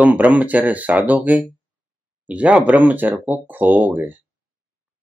तुम ब्रह्मचर्य साधोगे या ब्रह्मचर्य को खोओगे?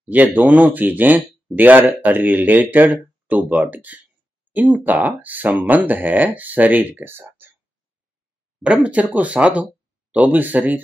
ये दोनों चीज़ें they are related to body इनका संबंध है शरीर के साथ। ब्रह्मचर्य को साधो तो भी शरीर।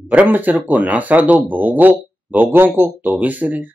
ब्रह्मचर्य को ना साधो, भोगो, भोगों को तो भी शरीर।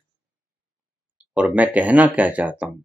और मैं कहना क्या चाहता हूँ?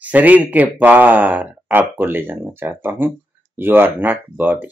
शरीर के पार आपको ले जाना चाहता हूँ। You are not body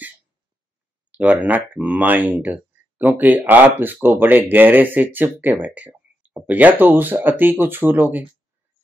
you are not mind क्योंकि आप इसको बड़े गहरे से चिपके बैठे हो। अब या तो उस अति को छू लोगे,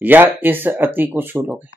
या इस अति को छू लोगे।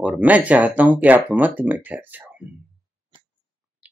और मैं चाहता हूँ कि आप मत में ठहर जाओ।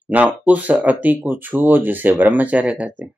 ना उस अति को छुओ जिसे ब्रह्मचर्य कहते हैं,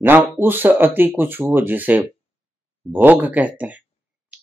ना उस अति को छुओ जिसे भोग कहते हैं।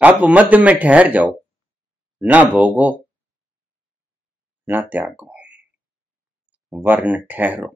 आप मध्य में ठहर जाओ, ना भोगो, ना त्यागो। वर्ण ठहरो।